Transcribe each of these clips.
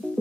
Thank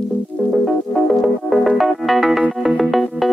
you.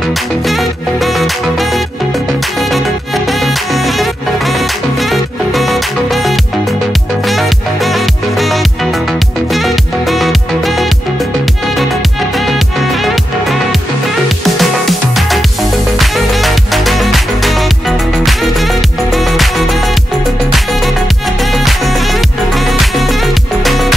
Thank